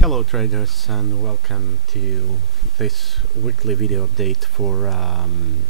Hello traders and welcome to this weekly video update for um,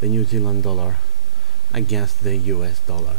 the New Zealand dollar against the US dollar.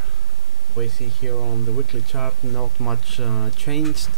We see here on the weekly chart not much uh, changed.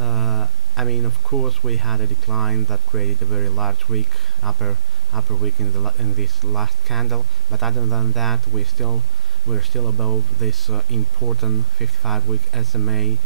Uh, I mean of course we had a decline that created a very large wick upper upper wick in the in this last candle but other than that we still we're still above this uh, important 55 week SMA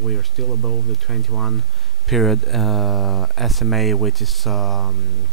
we are still above the 21 period uh, SMA which is um,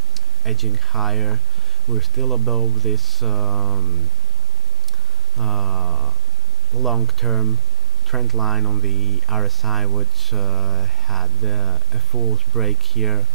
edging higher. We're still above this um, uh, long-term trend line on the RSI which uh, had uh, a false break here.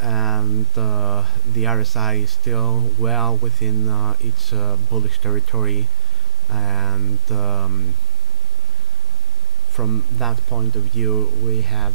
And uh, the RSI is still well within its bullish territory. And um, from that point of view we have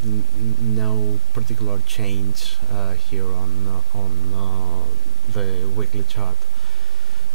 no particular change uh, here on uh, on uh, the weekly chart.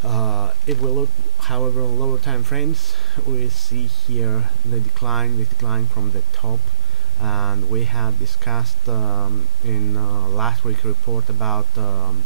Uh, if we look however on lower time frames. We see here the decline the decline from the top. And we had discussed um, in uh, last week's report about um,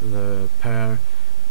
the pair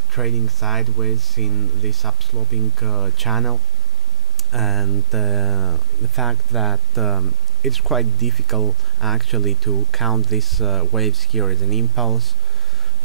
trading sideways in this upsloping uh, channel and uh, the fact that um, it's quite difficult actually to count these uh, waves here as an impulse.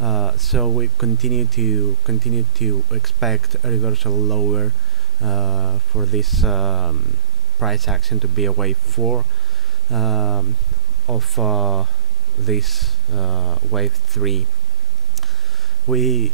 Uh, so we continue to continue to expect a reversal lower uh, for this um, price action to be a wave 4 um, of uh, this uh, wave 3 we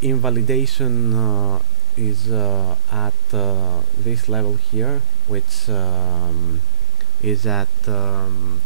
invalidation is at uh, this level here which um, is at um,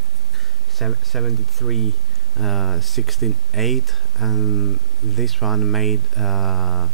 73 uh, 16.8 and this one made uh,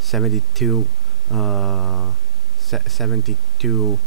72 uh, 72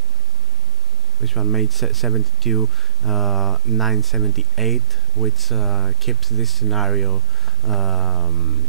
which one made 72 uh, 978 which uh, keeps this scenario um,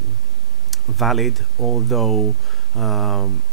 valid although um,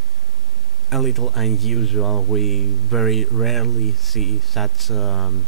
a little unusual we very rarely see such um,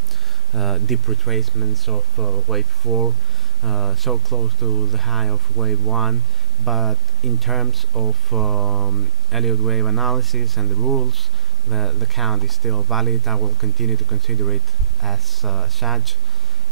uh, deep retracements of uh, wave 4 uh, so close to the high of wave 1 but in terms of um, Elliott wave analysis and the rules the, the count is still valid I will continue to consider it as uh, such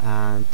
and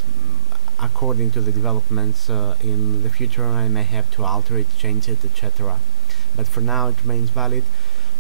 according to the developments uh, in the future I may have to alter it, change it, etc. But for now it remains valid.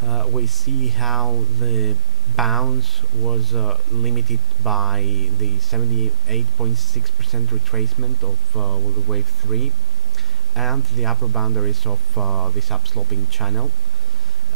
Uh, we see how the bounce was uh, limited by the 78.6% retracement of uh, wave 3 and the upper boundaries of uh, this upsloping channel.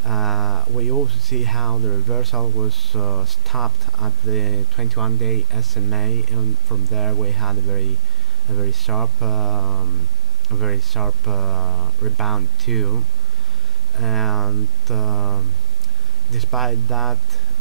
Uh, we also see how the reversal was uh, stopped at the 21 day SMA and from there we had a very a very sharp um, a very sharp uh, rebound too and um, despite that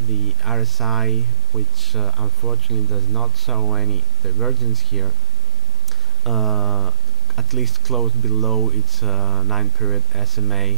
the RSI which uh, unfortunately does not show any divergence here uh, at least closed below its 9 period SMA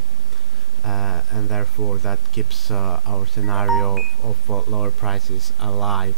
uh, and therefore that keeps uh, our scenario of uh, lower prices alive.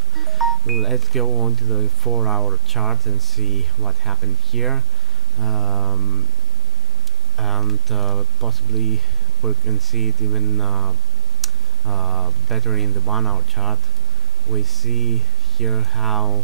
Let's go on to the 4 hour chart and see what happened here um, and uh, possibly we can see it even uh, uh, better in the 1 hour chart. We see here how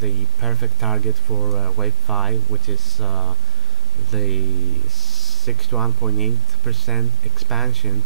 the perfect target for wave 5 which is the 61.8% expansion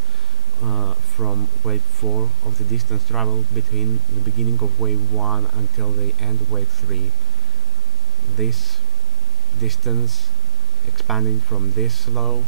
uh, from wave 4 of the distance traveled between the beginning of wave 1 until the end of wave 3 this distance expanding from this low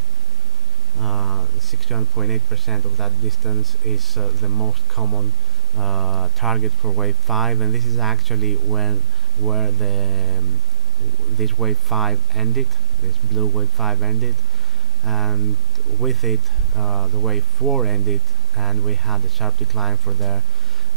61.8% uh, of that distance is uh, the most common uh, target for wave 5 and this is actually when where the um, this wave 5 ended this blue wave 5 ended and with it uh, the wave 4 ended and we had a sharp decline for there.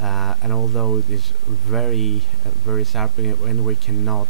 Uh, and although it is very uh, very sharp and we cannot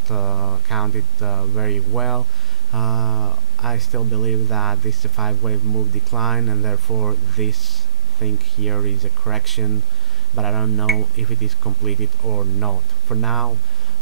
count it very well I still believe that this is a five wave move decline and therefore this thing here is a correction but I don't know if it is completed or not. For now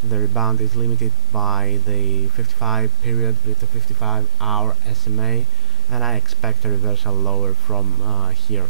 the rebound is limited by the 55 period with the 55 hour SMA and I expect a reversal lower from uh, here.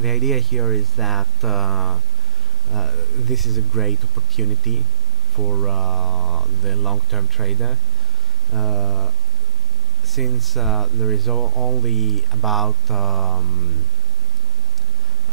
The idea here is that uh, uh, this is a great opportunity for uh, the long-term trader. Uh, since uh, there is only about um,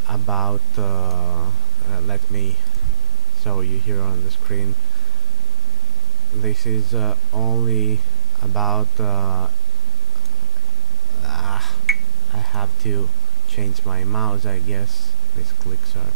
about uh, let me show you here on the screen. This is only about ah, I have to change my mouse I guess. These clicks are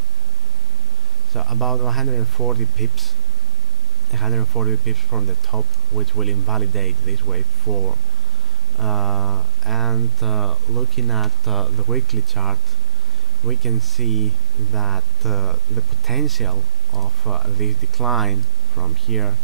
so about 140 pips 140 pips from the top which will invalidate this wave 4 uh, and uh, looking at uh, the weekly chart we can see that uh, the potential of uh, this decline from here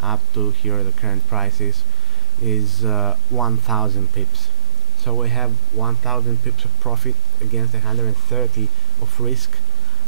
up to here the current prices is uh, 1000 pips. So we have 1000 pips of profit against 130 of risk.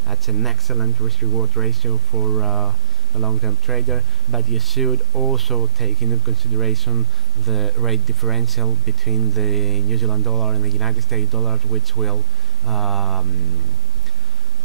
That's an excellent risk reward ratio for a long-term trader but you should also take into consideration the rate differential between the New Zealand dollar and the United States dollar which will um,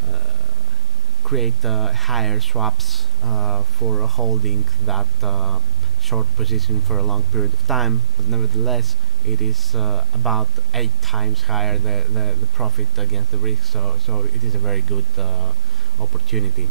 uh, create uh, higher swaps uh, for holding that uh, short position for a long period of time. But nevertheless it is uh, about eight times higher the, the, the profit against the risk. So so it is a very good uh, opportunity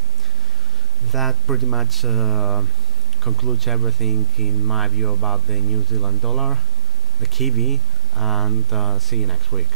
that pretty much uh, concludes everything in my view about the New Zealand dollar the Kiwi and uh, see you next week